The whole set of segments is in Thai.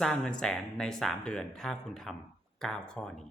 สร้างเงินแสนใน 3 เดือนถ้าคุณทำ9ข้อนี้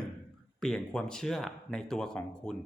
1. เปลี่ยนความเชื่อในตัวของคุณ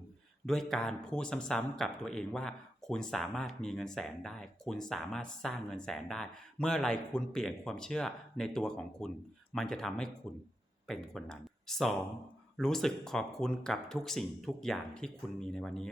ด้วยการพูดซ้ำๆกับตัวเองว่า คุณสามารถมีเงินแสนได้ คุณสามารถสร้างเงินแสนได้ เมื่อไรคุณเปลี่ยนความเชื่อในตัวของคุณ มันจะทำให้คุณเป็นคนนั้น 2. รู้สึกขอบคุณกับทุกสิ่งทุกอย่างที่คุณมีในวันนี้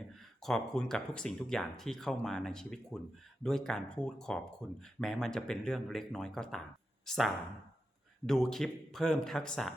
ขอบคุณกับทุกสิ่งทุกอย่างที่เข้ามาในชีวิตคุณ ด้วยการพูดขอบคุณ แม้มันจะเป็นเรื่องเล็กน้อยก็ตาม 3. ดูคลิปเพิ่มทักษะ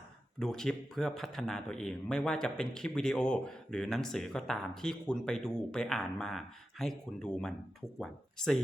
ดูคลิปเพื่อพัฒนาตัวเอง ไม่ว่าจะเป็นคลิปวิดีโอ หรือหนังสือก็ตามที่คุณไปดูไปอ่านมา ให้คุณดูมันทุกวัน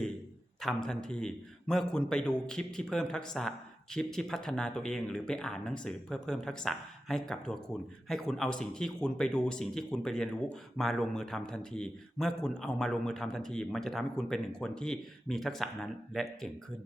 4. ทำทันที เมื่อคุณไปดูคลิปที่เพิ่มทักษะคลิปที่พัฒนาตัวเองหรือไปอ่านหนังสือเพื่อเพิ่มทักษะให้กับตัวคุณ ให้คุณเอาสิ่งที่คุณไปดูสิ่งที่คุณไปเรียนรู้มาลงมือทำทันที เมื่อคุณเอามาลงมือทำทันที มันจะทำให้คุณเป็นหนึ่งคนที่มีทักษะนั้นและเก่งขึ้น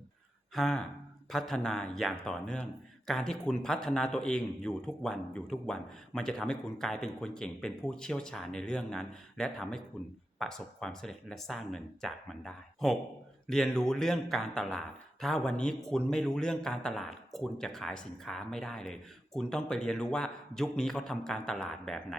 5. พัฒนาอย่างต่อเนื่อง การที่คุณพัฒนาตัวเองอยู่ทุกวันอยู่ทุกวัน มันจะทำให้คุณกลายเป็นคนเก่งเป็นผู้เชี่ยวชาญในเรื่องนั้น และทำให้คุณประสบความสำเร็จและสร้างเงินจากมันได้ 6. เรียนรู้เรื่องการตลาด ถ้าวันนี้คุณไม่รู้เรื่องการตลาด คุณจะขายสินค้าไม่ได้เลย คุณต้องไปเรียนรู้ว่ายุคนี้เขาทำการตลาดแบบไหน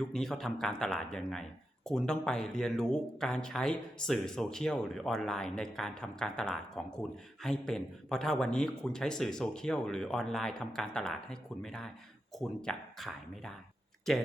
ยุคนี้เขาทำการตลาดยังไง คุณต้องไปเรียนรู้การใช้สื่อโซเชียลหรือออนไลน์ในการทำการตลาดของคุณให้เป็น เพราะถ้าวันนี้คุณใช้สื่อโซเชียลหรือออนไลน์ทำการตลาดให้คุณไม่ได้ คุณจะขายไม่ได้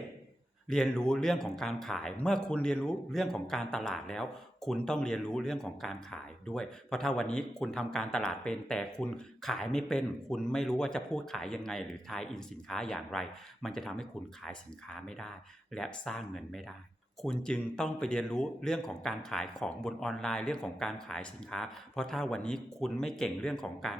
7. เรียนรู้เรื่องของการขาย เมื่อคุณเรียนรู้เรื่องของการตลาดแล้ว คุณต้องเรียนรู้เรื่องของการขายด้วย เพราะถ้าวันนี้คุณทำการตลาดเป็น แต่คุณขายไม่เป็น คุณไม่รู้ว่าจะพูดขายยังไง หรือทายอินสินค้าอย่างไร มันจะทำให้คุณขายสินค้าไม่ได้ และสร้างเงินไม่ได้ คุณจึงต้องไปเรียนรู้เรื่องของการขายของบนออนไลน์เรื่องของการขายสินค้า เพราะถ้าวันนี้คุณไม่เก่งเรื่องของการ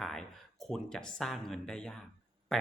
ขาย คุณจะสร้างเงินได้ยาก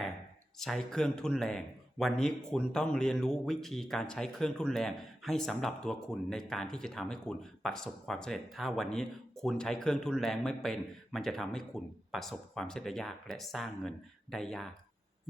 8. ใช้เครื่องทุนแรง วันนี้คุณต้องเรียนรู้วิธีการใช้เครื่องทุนแรง ให้สำหรับตัวคุณในการที่จะทำให้คุณประสบความสำเร็จ ถ้าวันนี้คุณใช้เครื่องทุนแรงไม่เป็น มันจะทำให้คุณประสบความสำเร็จได้ยากและสร้างเงินได้ยาก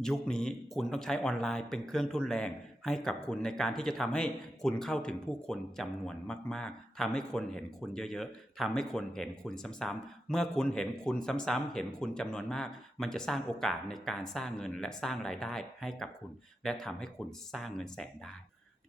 ยุคนี้คุณต้องใช้ออนไลน์เป็นเครื่องทุนแรงให้กับคุณในการที่จะทำให้คุณเข้าถึงผู้คนจำนวนมาก ๆทำให้คนเห็นคุณเยอะๆทำให้คนเห็นคุณซ้ำๆเมื่อคุณเห็นคุณซ้ำๆเห็นคุณจำนวนมาก มันจะสร้างโอกาสในการสร้างเงินและสร้างรายได้ให้กับคุณ และทำให้คุณสร้างเงินแสนได้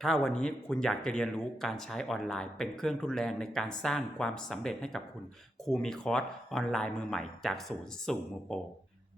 ถ้าวันนี้คุณอยากจะเรียนรู้การใช้ออนไลน์ เป็นเครื่องทุนแรงในการสร้างความสำเร็จให้กับคุณ ครูมีคอร์สออนไลน์มือใหม่จากศูนย์สู่มือโปร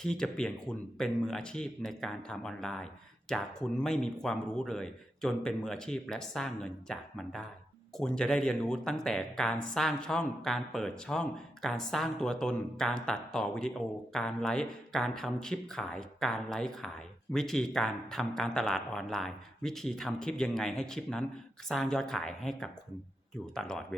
ที่จะเปลี่ยนคุณเป็นมืออาชีพในการทำออนไลน์ จากคุณไม่มีความรู้เลย จนเป็นมืออาชีพและสร้างเงินจากมันได้ คุณจะได้เรียนรู้ตั้งแต่การสร้างช่อง การเปิดช่อง การสร้างตัวตน การตัดต่อวิดีโอ การไลฟ์การทำคลิปขาย การไลฟ์ขาย วิธีการทำการตลาดออนไลน์ วิธีทำคลิปยังไงให้คลิปนั้น สร้างยอดขายให้กับคุณ อยู่ตลอดเว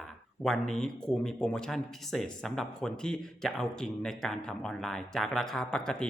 ลา วันนี้ครูมีโปรโมชั่นพิเศษสำหรับคนที่จะเอากิ่งในการทำออนไลน์ จากราคาปกติ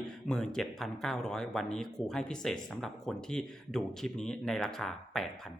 17,900 วันนี้ครูให้พิเศษสำหรับคนที่ดูคลิปนี้ในราคา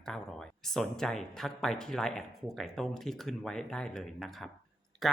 8,900 สนใจทักไปที่ไลน์แอดครูไก่ต้งที่ขึ้นไว้ได้เลยนะครับ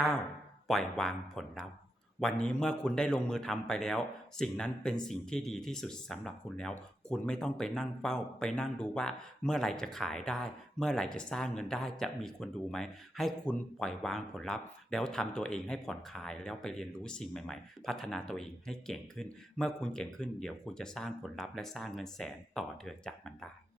9. ปล่อยวางผลลัพธ์ วันนี้เมื่อคุณได้ลงมือทำไปแล้ว สิ่งนั้นเป็นสิ่งที่ดีที่สุดสำหรับคุณแล้ว คุณไม่ต้องไปนั่งเฝ้า ไปนั่งดูว่าเมื่อไหร่จะขายได้ เมื่อไหร่จะสร้างเงินได้จะมีคนดูไหม ให้คุณปล่อยวางผลลัพธ์ แล้วทำตัวเองให้ผ่อนคลายแล้วไปเรียนรู้สิ่งใหม่ ๆ พัฒนาตัวเองให้เก่งขึ้น เมื่อคุณเก่งขึ้น เดี๋ยวคุณจะสร้างผลลัพธ์และสร้างเงินแสนต่อเดือนจากมันได้